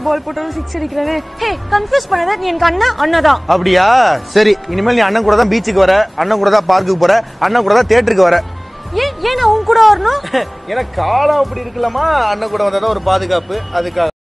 பால் போட்டாலும் சிக்ஸ் அடிக்கிறானே. ஹே கன்ஃபியூஸ் பண்ணாத நீ எனக்கு அண்ணா தான் அப்படியா? சரி இனிமேல் நீ அண்ணன் கூட தான் பீச்சுக்கு வர அண்ணன் கூட தான் பார்க்குக்கு போற அண்ணன் கூட தான் தேட்டருக்கு வர. ஏன் ஏன் நான் உன் கூட வரணும்? ஏன்னா காலம் அப்படி இருக்கலாமா? அண்ணன் கூட வந்தாதான் ஒரு பாதுகாப்பு அதுக்காக.